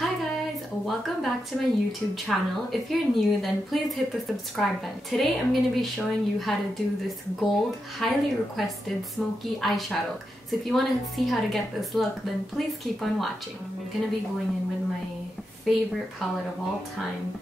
Hi guys, welcome back to my YouTube channel. If you're new, then please hit the subscribe button. Today I'm going to be showing you how to do this gold, highly requested smoky eyeshadow. So if you want to see how to get this look, then please keep on watching. I'm going to be going in with my favorite palette of all time,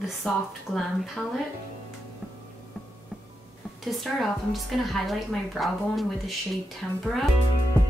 the Soft Glam palette. To start off, I'm just going to highlight my brow bone with the shade Tempera.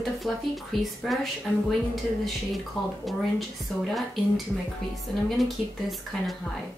With a fluffy crease brush, I'm going into the shade called Orange Soda into my crease, and I'm going to keep this kind of high.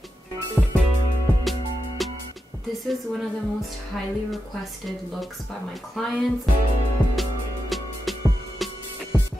This is one of the most highly requested looks by my clients.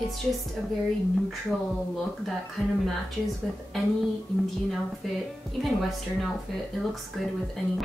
It's just a very neutral look that kind of matches with any Indian outfit, even Western outfit. It looks good with any.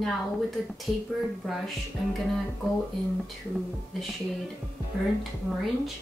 Now with a tapered brush, I'm gonna go into the shade Burnt Orange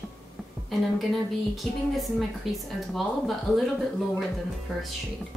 and I'm gonna be keeping this in my crease as well, but a little bit lower than the first shade.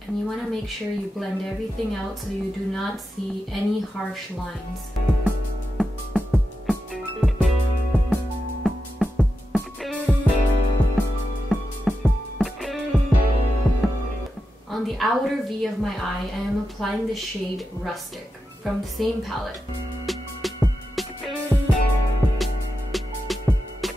And you wanna make sure you blend everything out so you do not see any harsh lines. The outer V of my eye, I am applying the shade Rustic from the same palette.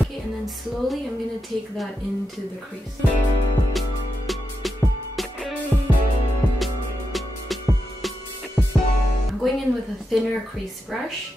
Okay, and then slowly I'm going to take that into the crease. I'm going in with a thinner crease brush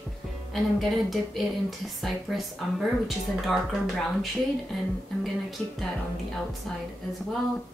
and I'm gonna dip it into Cyprus Umber, which is a darker brown shade, and I'm gonna keep that on the outside as well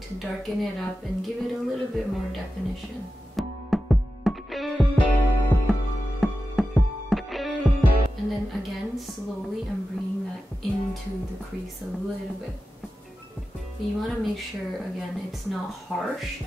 to darken it up and give it a little bit more definition. And then again, slowly I'm bringing that into the crease a little bit. But you wanna make sure, again, it's not harsh.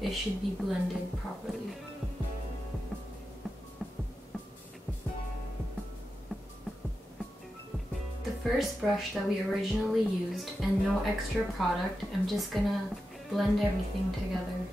It should be blended properly. First brush that we originally used and no extra product, I'm just gonna blend everything together.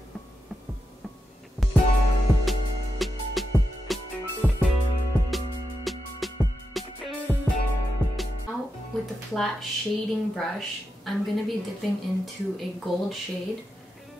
Now with the flat shading brush, I'm gonna be dipping into a gold shade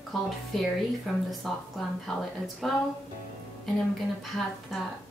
called Fairy from the Soft Glam palette as well. And I'm gonna pat that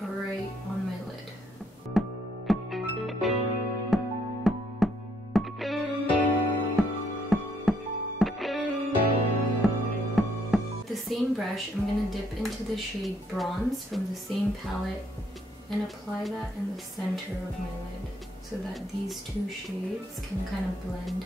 right on my lid. Same brush, I'm going to dip into the shade Bronze from the same palette and apply that in the center of my lid so that these two shades can kind of blend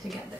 together.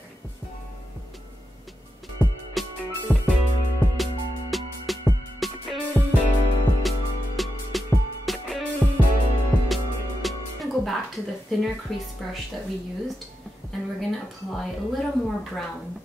go back to the thinner crease brush that we used and we're going to apply a little more brown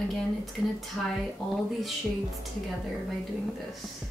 Again, it's gonna tie all these shades together by doing this.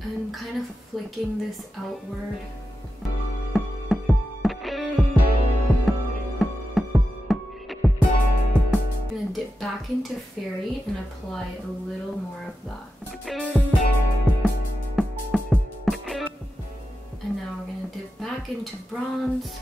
I'm kind of flicking this outward. I'm gonna dip back into Fairy and apply a little more of that. And now we're gonna dip back into Bronze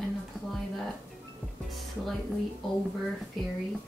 and apply that slightly over Fairy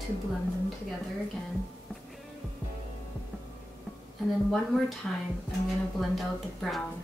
to blend them together again. And then one more time, I'm going to blend out the brown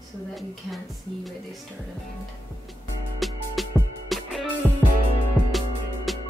so that you can't see where they start and end.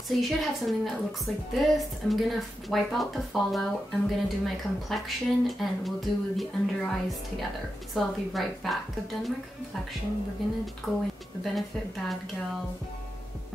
So you should have something that looks like this. I'm gonna wipe out the fallout. I'm gonna do my complexion and we'll do the under eyes together. So I'll be right back. I've done my complexion. We're gonna go in the Benefit Bad Gal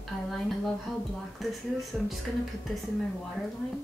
eyeliner. I love how black this is, so I'm just gonna put this in my waterline.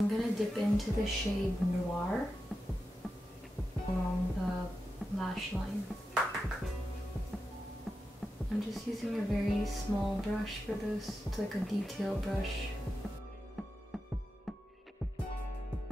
I'm gonna dip into the shade Noir along the lash line I'm just using a very small brush for this. It's like a detail brush.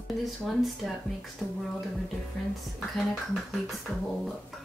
This one step makes the world of a difference. It kind of completes the whole look.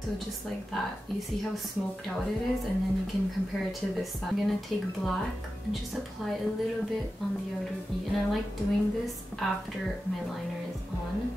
So just like that, you see how smoked out it is and then you can compare it to this side. I'm gonna take black and just apply a little bit on the outer V. And I like doing this after my liner is on.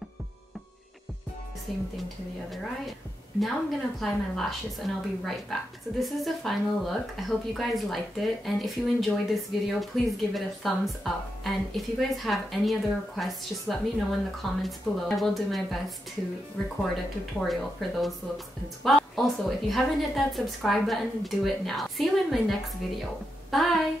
Same thing to the other eye. Now I'm gonna apply my lashes and I'll be right back. So this is the final look. I hope you guys liked it and if you enjoyed this video, please give it a thumbs up. And if you guys have any other requests, just let me know in the comments below. I will do my best to record a tutorial for those looks as well. Also, if you haven't hit that subscribe button, do it now. See you in my next video. Bye!